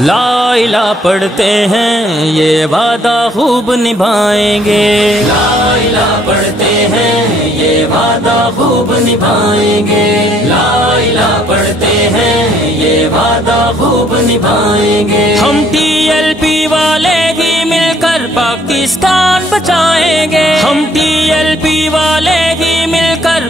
लाइला पढ़ते हैं ये वादा खूब निभाएँगे। लाइला पढ़ते हैं ये वादा खूब निभाएँगे। लाइला पढ़ते हैं ये वादा खूब निभाएँगे। हम टीएलपी वाले भी मिलकर पाकिस्तान बचाएँगे। हम टीएलपी वाले भी मिलकर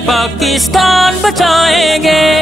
पाकिस्तान बचाएँगे।